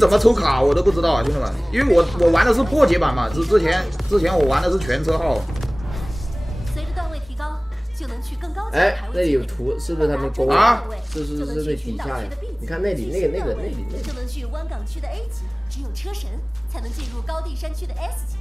怎么抽卡我都不知道啊，兄弟们，因为我我玩的是破解版嘛，之之前之前我玩的是全车号。随着段位提高，就能去更高级哎，那里有图，是不是他们勾啊？是是是是那底下呀？你看那里那个那个那里那就能去湾港区的 A 级，只有车神才能进入高地山区的 S 级。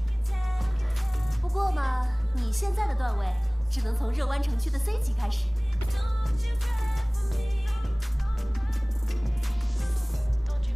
不过嘛，你现在的段位只能从热湾城区的 C 级开始。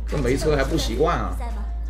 这没车还不习惯啊！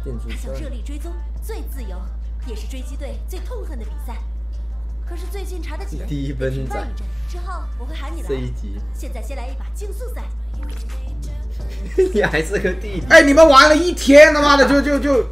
电他想热力追踪，最自由，也是追击队最痛恨的比赛。可是最近查的紧，低分停办一阵之后，我会喊你来。这一集，现在先来一把竞速赛。你还是个弟弟。哎，你们玩了一天，他妈的就就就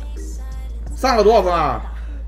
上了多少分啊？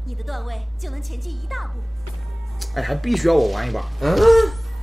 你的段位就能前进一大步。哎，还必须要我玩一把？嗯，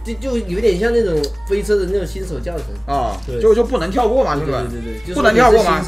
就就有点像那种飞车的那种新手教程啊，就就不能跳过嘛，对对吧？对对，不能跳过吗？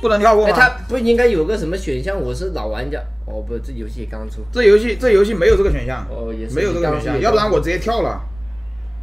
不能跳过吗？他不应该有个什么选项？我是老玩家。哦不，这游戏刚出。这游戏这游戏没有这个选项。哦也是。没有这个选项，要不然我直接跳了。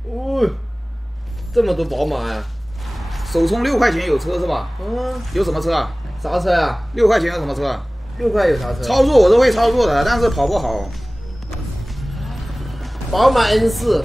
哦，这么多宝马呀！首充六块钱有车是吧？嗯。有什么车啊？啥车啊？六块钱有什么车？六块有啥车？操作我都会操作的，但是跑不好。宝马 N 四。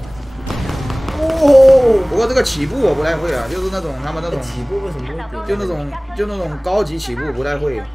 哦，不过这个起步我不太会啊，就是那种他们那种起步为什么就那种就那种高级起步不太会。好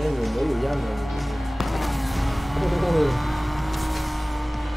像有模有样的。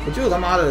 我就他妈的，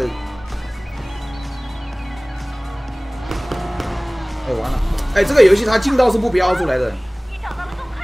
哎完了，哎这个游戏它近道是不标出来的。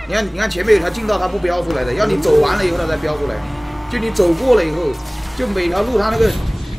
你看你看前面有条近道它不标出来的，要你走完了以后它才标出来，就你走过了以后。就每条路，它那个，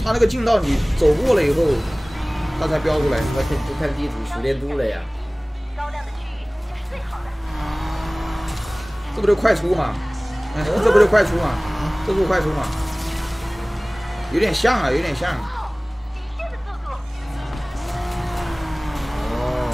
它那个近道，你走过了以后，它才标出来。我看就看地图熟练度了呀。高亮的区域就是最好的。这不就快出吗？嗯，这不就快出吗？这不快出吗？有点像啊，有点像。哦，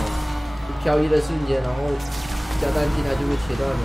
漂移的瞬间，然后加弹机，它就会切断了。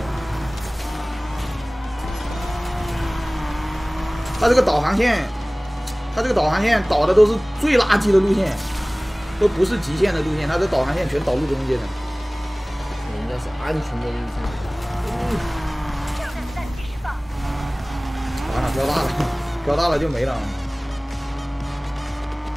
它这个导航线，它这个导航线导的都是最垃圾的路线，都不是极限的路线，它这导航线全导路中间的。人家是安全的路线。完了，飙大了，飙大了就没了。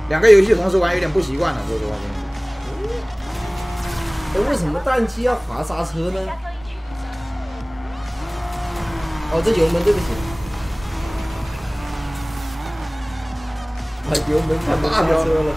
两个游戏同时玩有点不习惯了，说实话。哎，为什么弹机要滑刹车呢？哦，这油门对不起。把油门看大车了。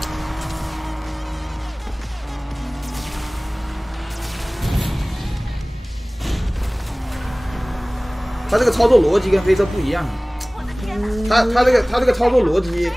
他这个操作逻辑跟飞车不一样。他他这个他这个操作逻辑，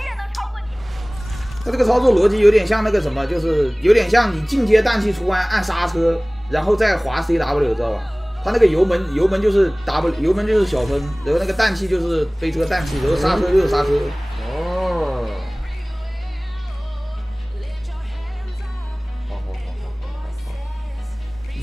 他这个操作逻辑有点像那个什么，就是有点像你进阶氮气出弯按刹车，然后再滑 C W，知道吧？他那个油门油门就是 W，油门就是小喷，然后那个氮气就是飞车氮气，然后刹车就是刹车。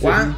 玩，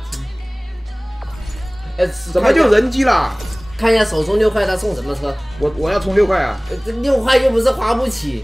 哎，怎么就人机了？看一下手充六块，他送什么车？我我要充六块啊！这六块又不是花不起，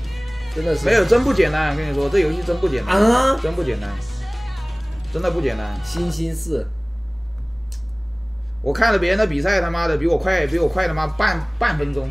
真的是没有，真不简单。跟你说，这游戏真不简单啊，真不简单，真的不简单。星星四，我看了别人的比赛，他妈的比我快，比我快他妈半半分钟，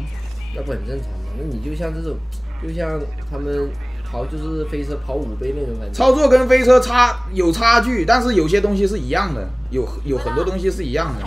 那不很正常吗？那你就像这种，就像他们。跑就是飞车跑五倍那种感觉，操作跟飞车差有差距，但是有些东西是一样的，有有很多东西是一样的。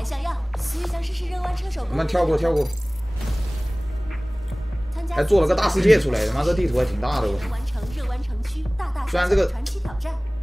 我们跳过跳过，还做了个大世界出来，他妈这地图还挺大的，我操！虽然这个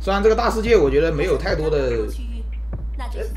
虽然这个大世界我觉得没有太多的，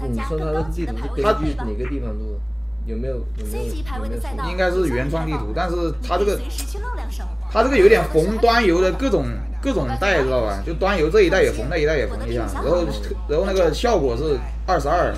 你说他的地图是根据哪个地方做的？有没有有没有有没有？应该是原创地图，但是它这个。它这个有点缝端游的各种各种带，知道吧？就端游这一代也缝，那一代也缝一下，然后然后那个效果是二十二，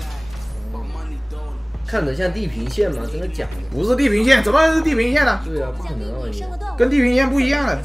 看着像地平线吗？真的假的？不是地平线，怎么是地平线呢？对啊，不可能啊！跟地平线不一样的，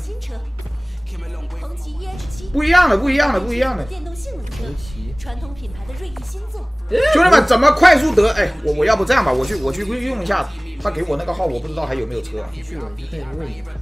不一样的，不一样的，不一样的。红旗，传统品牌的锐意新作。兄弟们，怎么快速得？哎，我我要不这样吧，我去，我去用一下。他给我那个号，我不知道还有没有车。你去，你去问一问。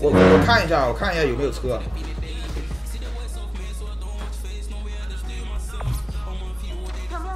我我看一下，我看一下有没有车。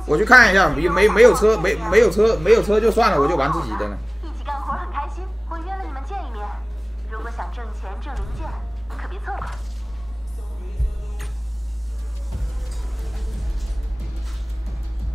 我去看一下，没，没，没有车，没，没有车，没有车就算了，我就玩自己的了。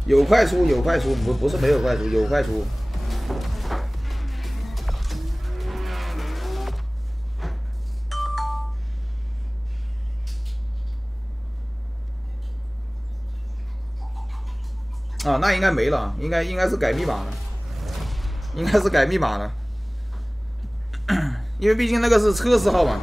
有快出，有快出，不不是没有快出，有快出。啊，那应该没了，应该应该是改密码了，应该是改密码了，因为毕竟那个是测试号嘛。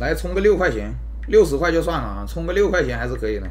来充个六块钱，六十块就算了啊，充个六块钱还是可以的。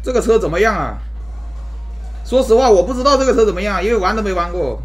这个车怎么样啊？说实话，我不知道这个车怎么样，因为玩都没玩过。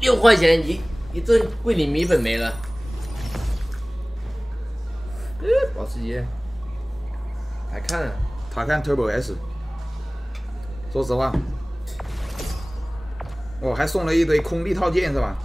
六块钱一一顿桂林米粉没了，呃，保时捷，还看，他看 Turbo S，说实话，哦，还送了一堆空力套件是吧？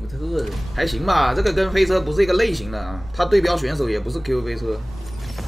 福特。的，还行吧，这个跟飞车不是一个类型的啊，它对标选手也不是 Q 飞车，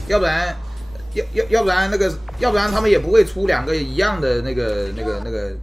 要不然，要要要不然那个，要不然他们也不会出两个一样的那个那个那个。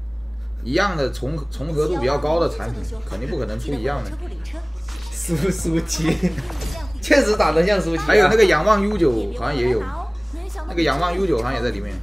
一样的重重合度比较高的产品，肯定不可能出一样的。苏苏七，确实打得像苏七。还有那个仰望 U 九好像也有，那个仰望 U 九好像也在里面。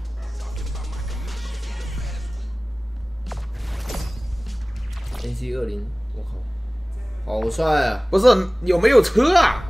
NC 二零，我靠，好帅啊！不是有没有车啊？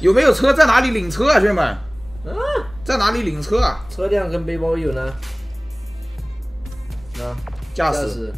有没有车？在哪里领车啊，兄弟们？嗯，在哪里领车啊？车辆跟背包有呢。啊，驾驶。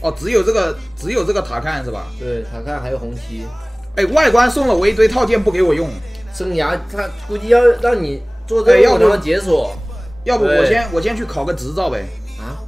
哦，只有这个，只有这个塔看是吧？对，塔看还有红旗。哎，外观送了我一堆套件，不给我用。生涯，他估计要让你做这个，要不解锁。要不我先我先去考个执照呗。啊？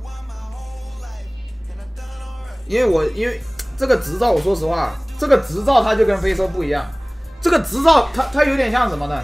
因为我因为这个执照，我说实话，这个执照它就跟飞车不一样。这个执照它它有点像什么呢？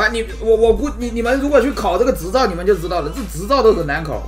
反你我我估你你们如果去考这个执照，你们就知道了，这执照都很难考。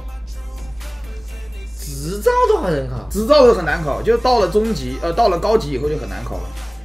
执照都很难考，执照都很难考，就到了中级呃到了高级以后就很难考了。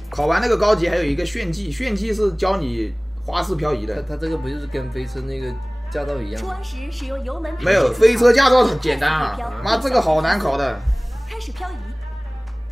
考完那个高级还有一个炫技，炫技是教你花式漂移的。他他这个不就是跟飞车那个驾照一样？出弯时使用油门。没有飞车驾照很简单啊，妈这个好难考的。开始漂移，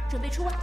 准备出弯。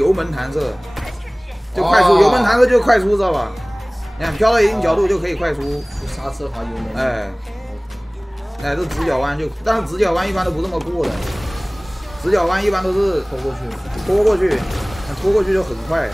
油门弹射，就快出。油门弹射就快出，知道吧？你看飘到一定角度就可以快出。刹车滑油门。哎，哎，这直角弯就，但是直角弯一般都不这么过的。直角弯一般都是拖过去，拖过去，拖过去就很快。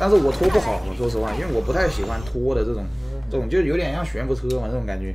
但是我拖不好，我说实话，因为我不太喜欢拖的这种，这种就有点像悬浮车嘛，这种感觉。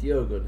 第二个呢，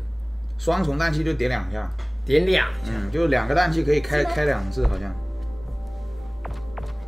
双重氮气就点两下，点两，嗯，就两个氮气可以开开两次，好像。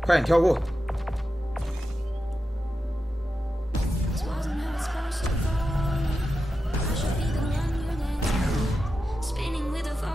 快点跳过。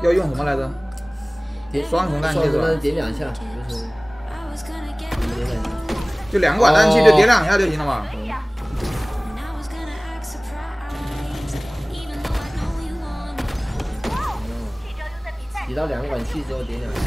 要用什么来着？点双重氮气是吧？点两下，就是。就两管氮气就点两下就行了嘛。到两管气之后点两下。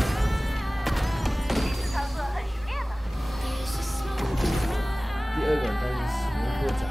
第二管到底什么破绽？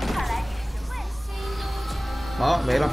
好，没了。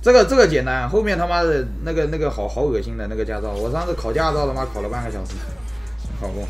这个这个简单，后面他妈的那个那个好好恶心的那个驾照，我上次考驾照他妈考了半个小时，考过。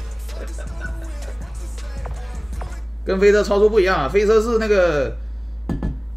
跟飞车操作不一样啊，飞车是那个，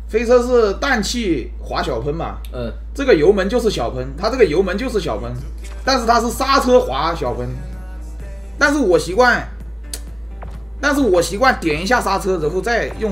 飞车是氮气滑小喷嘛，嗯，这个油门就是小喷，它这个油门就是小喷，但是它是刹车滑小喷，但是我习惯，但是我习惯点一下刹车，然后再用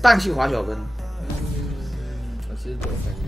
氮气滑小喷我其实总感觉。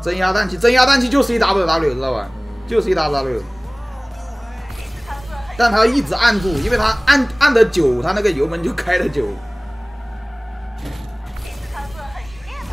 增压氮气，增压氮气就 C W W 知道吧？就 C W W。但他一直按住，因为他按按的久，他那个油门就开的久。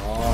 哦。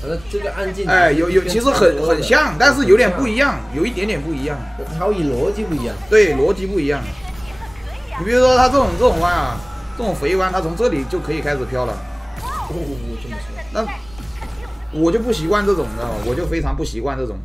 反正这个按键，哎，有有，其实很很像，但是有点不一样，有一点点不一样。调椅逻辑不一样。对，逻辑不一样。你比如说他这种这种弯啊，这种肥弯，他从这里就可以开始飘了。哦，这么说。那我就不习惯这种的，我就非常不习惯这种。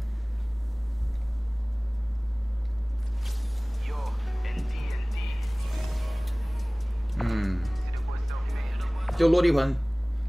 就落地喷，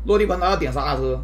落地喷它要点刹车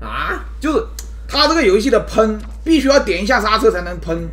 啊，就是它这个游戏的喷必须要点一下刹车才能喷，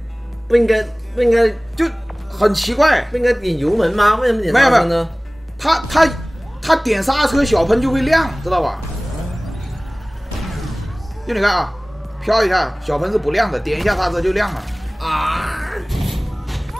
不应该不应该就很奇怪，不应该点油门吗？为什么点刹车呢？它它它点刹车小喷就会亮，知道吧？就你看啊，飘一下，小喷是不亮的，点一下刹车就亮了。啊！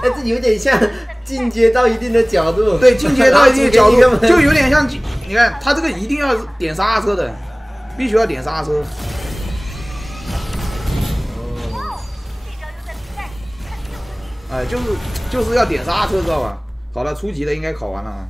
哎，这有点像进阶到一定的角度。对，进阶到一定角度，就有点像。你看，他这个一定要点刹车的，必须要点刹车。哦。哎，就是就是要点刹车，知道吧？好了，初级的应该考完了啊。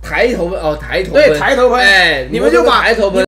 抬头喷哦，抬头对，抬头喷。哎，你们就把抬头喷。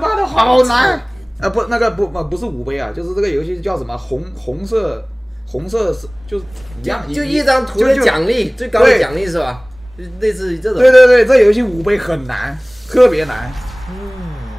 妈的好难！啊不，那个不不不是五杯啊，就是这个游戏叫什么红红色红色是就是一样，就一张图的奖励，最高的奖励是吧？就类似于这种。对对对，这游戏五杯很难，特别难，嗯，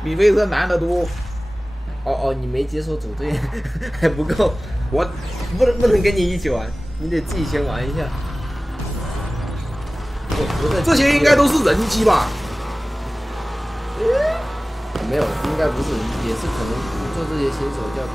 比飞车难得多。哦哦，你没解锁组队 还不够，我不能不能跟你一起玩，你得自己先玩一下。这些应该都是人机吧？没有，应该不是，也是可能做这些新手教程。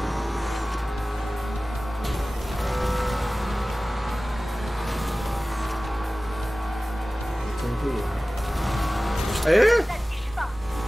真对。哎，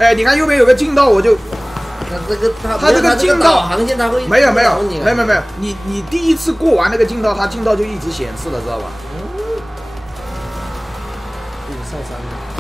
哎，你看右边有个近道，我就。他这个他他这个近道航线他会没有没有没有没有，你你第一次过完那个近道，他近道就一直显示了，知道吧？嗯。上山了。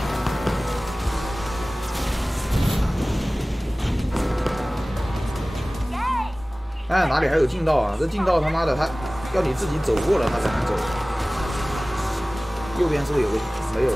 哎，哪里还有近道啊？这近道他妈的，他要你自己走过了，他才能走。右边是不是有个？没有。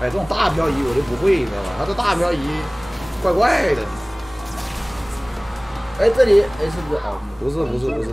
哎，这种大漂移我就不会，你知道吧？他这大漂移怪怪的。哎，这里哎是不是？哦，不是不是不是。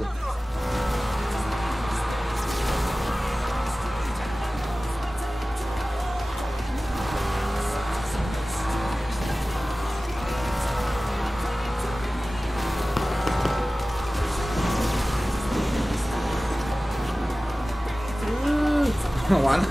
完了，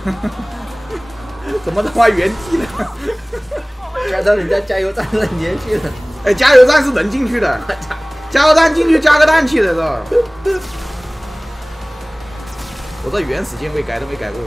怎么他妈原地了？加到人家加油站那连去了。哎，加油站是能进去的，加油站进去加个氮气的是吧？我这原始键位改都没改过。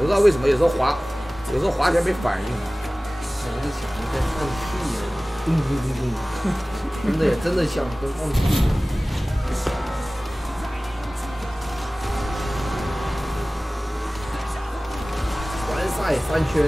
不知道为什么有时候滑，有时候滑起来没反应。我就想，在放屁呢，嗯嗯嗯 嗯，真的真的像在放屁。完赛三圈，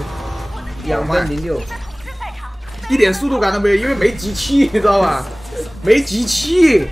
两分零六，一点速度感都没有，因为没集气，你知道吧？没集气，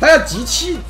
他要集气。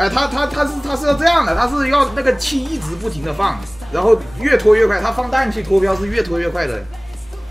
哎，他他他是他是要这样的，他是要那个气一直不停的放，然后越拖越快。他放氮气脱漂是越拖越快的。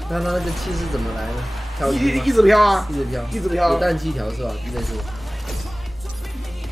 那他那个气是怎么来的？一一直飘啊，一直飘，一直飘。氮气条是吧？应该是，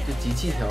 就集气条，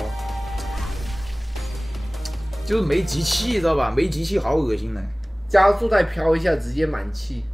就是没集气，知道吧？没集气好恶心呢。加速再飘一下，直接满气。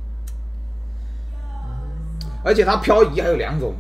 而且它漂移还有两种。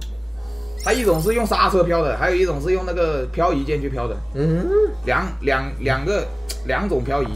它一种是用刹车飘的，还有一种是用那个漂移键去飘的。嗯，两两两个两种漂移，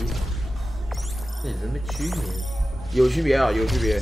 有什么区别？有区别啊，有区别。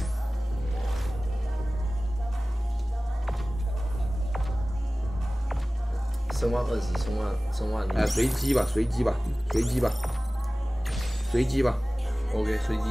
升万二十，升万升万。哎，随机吧，随机吧，随机吧，随机吧。OK，随机。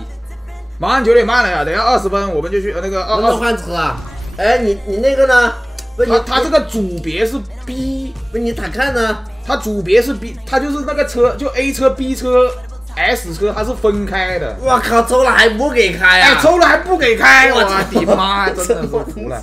马上九点半了呀，等下二十分我们就去那个。二二换车啊？哎，你你那个呢？他他这个组别是 B，不你咋看呢？他组别是 B，他就是那个车，就 A 车、B 车、S 车，它是分开的。我靠，抽了还不给开啊？哎，抽了还不给开，我的妈，真的是服了。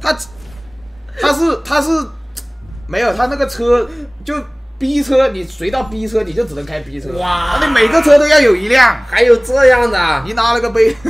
他他是他是没有，他那个车就 B 车，你随到 B 车你就只能开 B 车。哇，你每个车都要有一辆，还有这样的？你拿了个杯。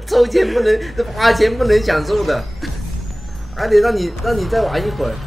抽签不能，花钱不能享受的，还得让你让你再玩一会儿。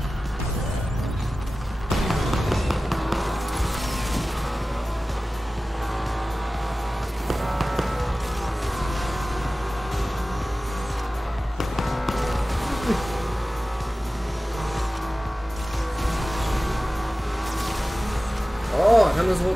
哦，他们说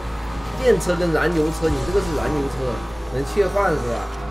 电车跟燃油车，你这个是燃油车，能切换是吧？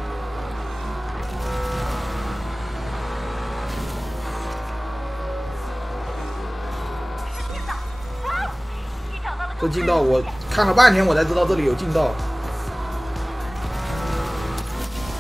这近道我看了半天，我才知道这里有近道。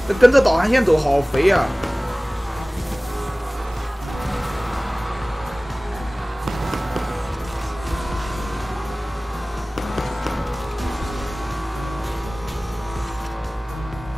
这跟着导航线走，好肥呀！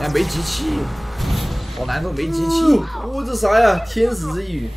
哎，没集气，好难受，没集气。哦这啥呀？天使之雨，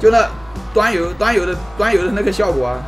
就那端游端游的端游的那个效果啊。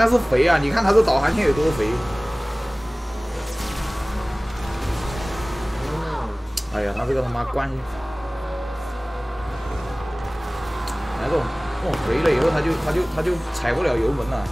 但是肥啊！你看他这导航线有多肥。哎呀，他这个他妈关，来这种这种肥了以后，他就他就他就踩不了油门了。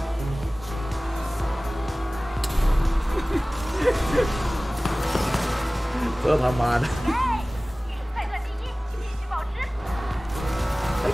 这他妈的！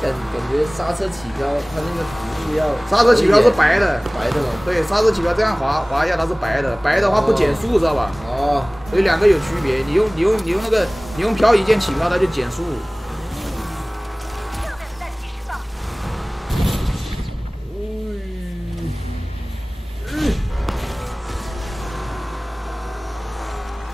感感觉刹车起漂，它那个幅度要刹车起漂是白的，白的吗？对，刹车起漂这样滑滑一下它是白的，白的话不减速知道吧？哦，所以两个有区别。你用你用你用那个你用漂移键起漂，它就减速。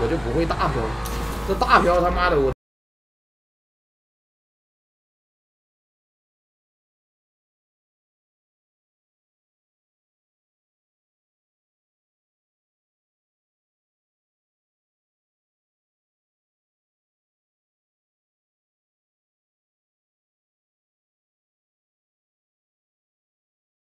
我就不会大飘，这大飘他妈的我。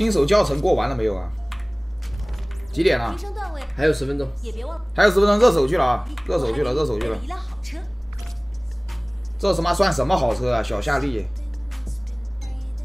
新手教程过完了没有啊？几点了？还有十分钟。还有十分钟，热手去了啊！热手去了，热手去了。这他妈算什么好车啊？小夏利。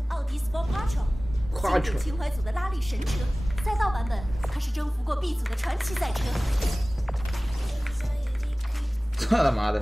奥迪 Sport Quattro。情怀组的拉力神车，赛道版本，它是征服过 B 组的传奇赛车。这他妈的！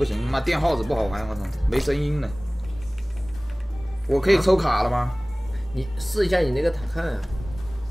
不行，妈电耗子不好玩，我操，没声音了。我可以抽卡了吗？你试一下你那个塔看，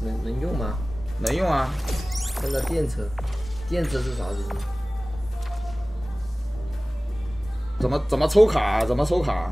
能能用吗？能用啊。看到电车，电车是啥子？怎么怎么抽卡？怎么抽卡？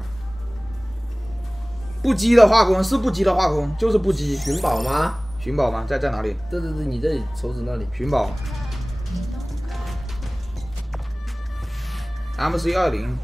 不羁的画工是不羁的画工，就是不羁。寻宝吗？寻宝吗？在在哪里？对对对，你这里手指那里。寻宝。M C 二零，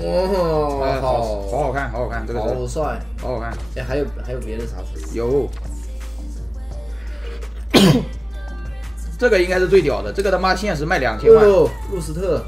哇，好，好好看，好好看，这个好帅，好好看。哎，还有还有别的啥车？有，这个应该是最屌的，这个他妈限时卖两千万。路斯特，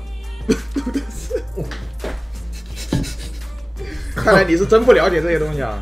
看来你是真不了解这些东西啊。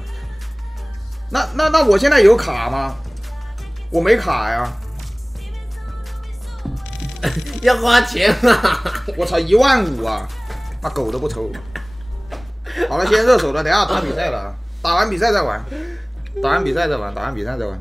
那那那我现在有卡吗？我没卡呀。要花钱啊！我操，一万五啊！那狗都不抽。好了，先热手了，等下打比赛了，打完比赛再玩，打完比赛再玩，打完比赛再玩。